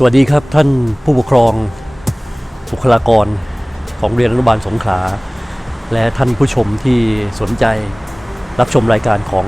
สวัสดีครับท่านผู้ปกครองบุคลากรของเรียนอนุบาลสงขลา และท่านผู้ชมที่สนใจรับชมรายการของ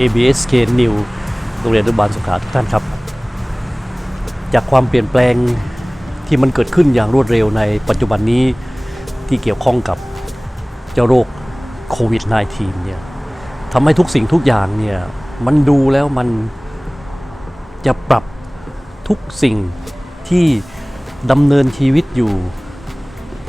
ABS K New โรงเรียนอนุบาลสงขลาทุกท่านครับ จากความเปลี่ยนแปลงที่มันเกิดขึ้นอย่างรวดเร็วในปัจจุบันนี้ที่เกี่ยวข้องกับเจ้าโรคโควิด -19 เนี่ยทำให้ทุกสิ่งทุกอย่างเนี่ยมันดูแล้วมันจะปรับ ทุกสิ่งที่ดำเนินชีวิตอยู่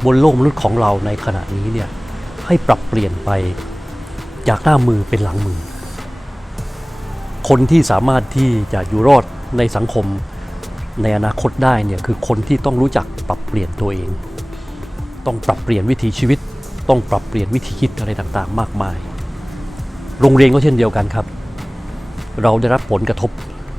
บนโลกมนุษย์ของเราในขณะนี้เนี่ยให้ปรับเปลี่ยนไปจากหน้ามือเป็นหลังมือ คนที่สามารถที่จะอยู่รอดในสังคมในอนาคตได้เนี่ยคือคนที่ต้องรู้จักปรับเปลี่ยนตัวเอง ต้องปรับเปลี่ยนวิถีชีวิต ต้องปรับเปลี่ยนวิธีคิดอะไรต่างๆ มากมาย โรงเรียนก็เช่นเดียวกันครับ เราได้รับผลกระทบ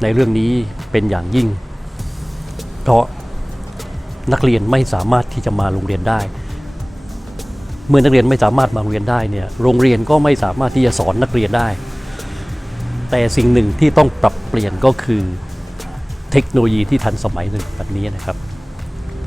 ในเรื่องนี้เป็นอย่างยิ่ง เพราะนักเรียนไม่สามารถที่จะมาโรงเรียนได้ เมื่อนักเรียนไม่สามารถมาโรงเรียนได้เนี่ยโรงเรียนก็ไม่สามารถที่จะสอนนักเรียนได้ แต่สิ่งหนึ่งที่ต้องปรับเปลี่ยนก็คือเทคโนโลยีที่ทันสมัยหนึ่งแบบนี้นะครับ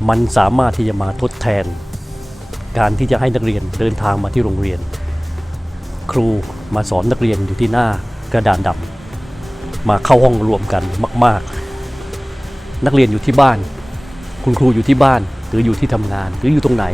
มันสามารถที่จะมาทดแทน การที่จะให้นักเรียนเดินทางมาที่โรงเรียน ครูมาสอนนักเรียนอยู่ที่หน้ากระดานดำมาเข้าห้องรวมกันมาก ๆ นักเรียนอยู่ที่บ้าน คุณครูอยู่ที่บ้าน หรืออยู่ที่ทำงาน หรืออยู่ตรงไหน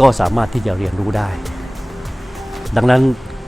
ก็สามารถที่จะเรียนรู้ได้ ดังนั้น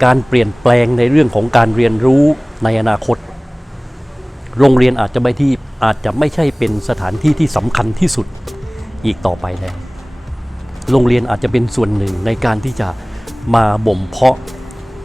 การเปลี่ยนแปลงในเรื่องของการเรียนรู้ในอนาคต โรงเรียนอาจจะไม่ที่อาจจะไม่ใช่เป็นสถานที่ที่สำคัญที่สุดอีกต่อไปแล้ว โรงเรียนอาจจะเป็นส่วนหนึ่งในการที่จะมาบ่มเพาะ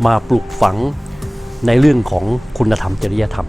มาปลูกฝังในเรื่องของคุณธรรมจริยธรรม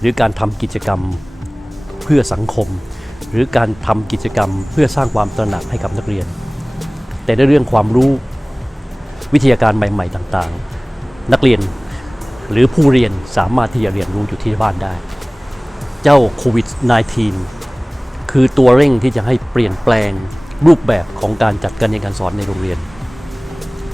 หรือการทำกิจกรรม เพื่อสังคม หรือการทำกิจกรรมเพื่อสร้างความตระหนักให้กับนักเรียน แต่ในเรื่องความรู้วิทยาการใหม่ ๆ ต่างๆ นักเรียนหรือผู้เรียนสามารถที่จะเรียนรู้อยู่ที่บ้านได้ เจ้าโควิด -19 คือตัวเร่งที่จะให้เปลี่ยนแปลงรูปแบบของการจัดการเรียนการสอนในโรงเรียน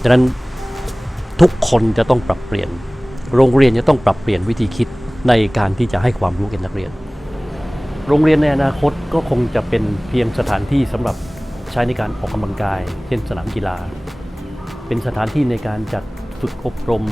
ดังนั้นทุกคนจะต้องปรับเปลี่ยน โรงเรียนจะต้องปรับเปลี่ยนวิธีคิดในการที่จะให้ความรู้แก่นักเรียน โรงเรียนในอนาคตก็คงจะเป็นเพียงสถานที่สำหรับใช้ในการออกกำลังกาย เช่นสนามกีฬา เป็นสถานที่ในการจัดฝึกอบรม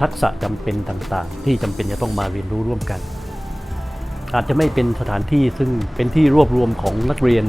ทักษะจำเป็นต่างๆ ที่จำเป็นจะต้องมาเรียนรู้ร่วมกัน อาจจะไม่เป็นสถานที่ซึ่งเป็นที่รวบรวมของนักเรียน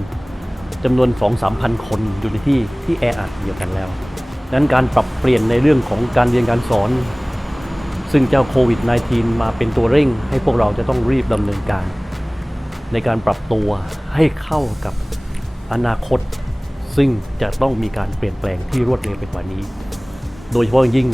จำนวน 2-3 พันคนอยู่ในที่ที่แออัดเดียวกันแล้วนั้นการปรับเปลี่ยนในเรื่องของการเรียนการสอน ซึ่งเจ้าโควิด -19 มาเป็นตัวเร่งให้พวกเราจะต้องรีบดำเนินการ ในการปรับตัวให้เข้ากับอนาคต ซึ่งจะต้องมีการเปลี่ยนแปลงที่รวดเร็วไปกว่านี้ โดยเฉพาะยิ่ง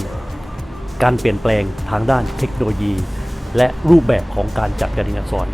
การเปลี่ยนแปลงทางด้านเทคโนโลยี และรูปแบบของการจัดการเรียนการสอน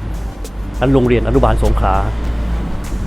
อันโรงเรียนอนุบาลสงขลา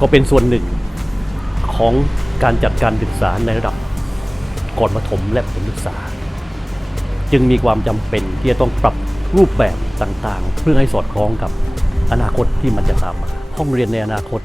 ก็เป็นส่วนหนึ่งของการจัดการศึกษาในระดับก่อนประถมและประถมศึกษา จึงมีความจำเป็นที่จะต้องปรับรูปแบบต่างๆ เพื่อให้สอดคล้องกับ อนาคตที่มันจะตามมา ห้องเรียนในอนาคต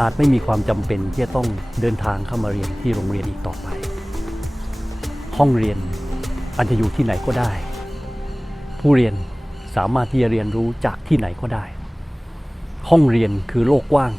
อาจไม่มีความจำเป็นที่จะต้องเดินทางเข้ามาเรียนที่โรงเรียนอีกต่อไป ห้องเรียนอาจจะอยู่ที่ไหนก็ได้ ผู้เรียนสามารถที่จะเรียนรู้จากที่ไหนก็ได้ ห้องเรียนคือโลกกว้าง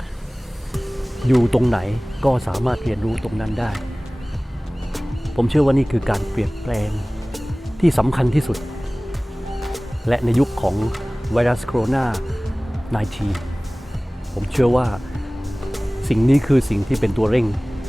อยู่ตรงไหนก็สามารถเรียนรู้ตรงนั้นได้ ผมเชื่อว่านี่คือการเปลี่ยนแปลงที่สำคัญที่สุด และในยุคของไวรัสโคโรนา 19 ผมเชื่อว่าสิ่งนี้คือสิ่งที่เป็นตัวเร่ง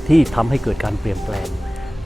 ที่ทำให้เกิดการเปลี่ยนแปลง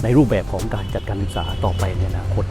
ในรูปแบบของการจัดการศึกษาต่อไปในอนาคต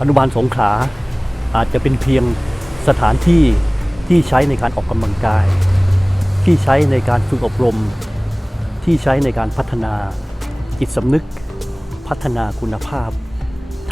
อนุบาลสงขลาอาจจะเป็นเพียงสถานที่ที่ใช้ในการออกกำลังกาย ที่ใช้ในการฝึกอบรม ที่ใช้ในการพัฒนาจิตสำนึก พัฒนาคุณภาพ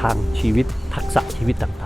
ทางชีวิตทักษะชีวิตต่าง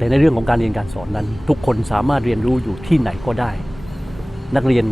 แต่ในเรื่องของการเรียนการสอนนั้น ทุกคนสามารถเรียนรู้อยู่ที่ไหนก็ได้ นักเรียน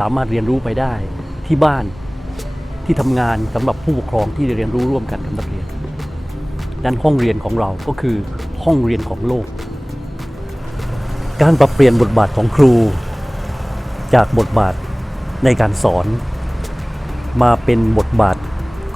สามารถเรียนรู้ไปได้ที่บ้านที่ทำงานสำหรับผู้ปกครองที่เรียนรู้ร่วมกันกับนักเรียนดันห้องเรียนของเราก็คือห้องเรียนของโลก การปรับเปลี่ยนบทบาทของครู จากบทบาทในการสอน มาเป็นบทบาท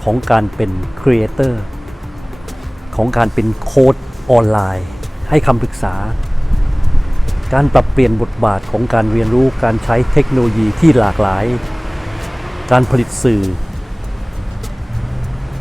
ของการเป็นครีเอเตอร์ของการเป็นโค้ดออนไลน์ ให้คำปรึกษา การปรับเปลี่ยนบทบาทของการเรียนรู้การใช้เทคโนโลยีที่หลากหลาย การผลิตสื่อ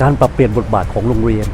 การปรับเปลี่ยนบทบาทของโรงเรียน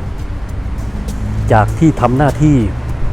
จากที่ทำหน้าที่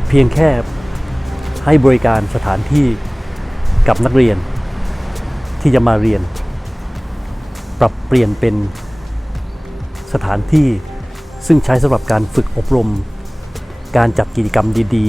เพียงแค่ให้บริการสถานที่กับนักเรียน ที่จะมาเรียน ปรับเปลี่ยนเป็นสถานที่ซึ่งใช้สำหรับการฝึกอบรม การจัดกิจกรรมดี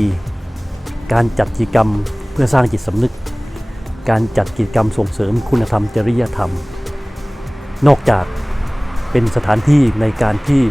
ๆ การจัดกิจกรรมเพื่อสร้างจิตสำนึก การจัดกิจกรรมส่งเสริมคุณธรรมจริยธรรม นอกจากเป็นสถานที่ในการที่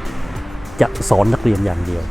จะสอนนักเรียนอย่างเดียว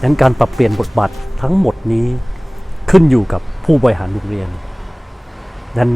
ดังนั้นการปรับเปลี่ยนบทบาททั้งหมดนี้ขึ้นอยู่กับผู้บริหารโรงเรียน นั้น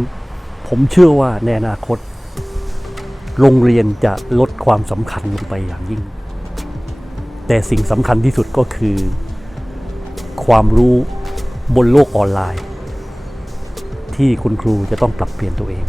ผมเชื่อว่าในอนาคต โรงเรียนจะลดความสำคัญลงไปอย่างยิ่ง แต่สิ่งสำคัญที่สุดก็คือ ความรู้บนโลกออนไลน์ ที่คุณครูจะต้องปรับเปลี่ยนตัวเอง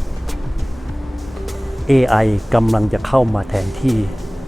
AI กำลังจะเข้ามาแทนที่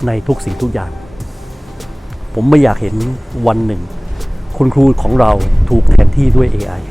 ในทุกสิ่งทุกอย่าง ผมไม่อยากเห็นวันหนึ่ง คุณครูของเราถูกแทนที่ด้วย AI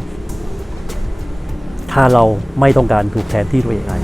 ถ้าเราไม่ต้องการถูกแทนที่ด้วย AI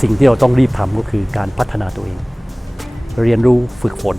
สิ่งที่เราต้องรีบทำก็คือการพัฒนาตัวเอง เรียนรู้ฝึกฝน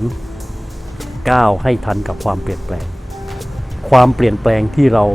ก้าวให้ทันกับความเปลี่ยนแปลง ความเปลี่ยนแปลงที่เรา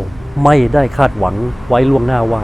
ไม่ได้คาดหวังไว้ล่วงหน้าว่า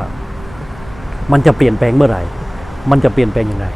มันจะเปลี่ยนแปลงเมื่อไหร่ มันจะเปลี่ยนแปลงยังไง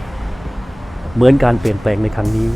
เหมือนการเปลี่ยนแปลงในครั้งนี้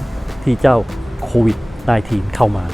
ที่เจ้าโควิด -19 เข้ามา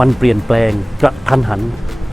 มันเปลี่ยนแปลงกระทันหัน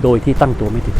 โดยที่ตั้งตัวไม่ถึง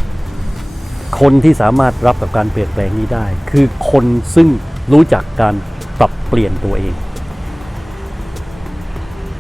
คนที่สามารถรับกับการเปลี่ยนแปลงนี้ได้ คือคนซึ่งรู้จักการปรับเปลี่ยนตัวเอง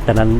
ดังนั้น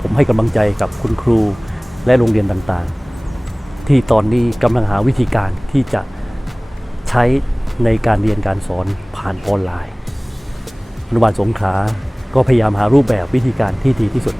ผมให้กำลังใจกับคุณครูและโรงเรียนต่างๆ ที่ตอนนี้กำลังหาวิธีการที่จะใช้ในการเรียนการสอนผ่านออนไลน์อนุบาลสงขลาก็พยายามหารูปแบบวิธีการที่ดีที่สุด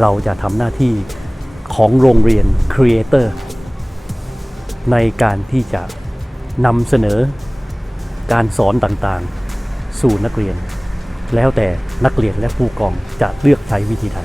เราจะทำหน้าที่ของโรงเรียนครีเอเตอร์ในการที่จะนำเสนอการสอนต่างๆ สู่นักเรียน แล้วแต่นักเรียนและผู้กองจะเลือกใช้วิธีใด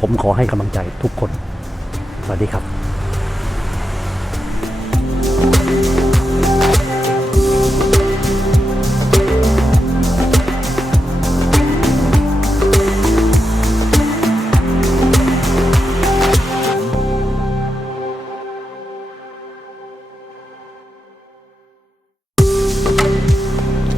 ผมขอให้กำลังใจทุกคน สวัสดีครับ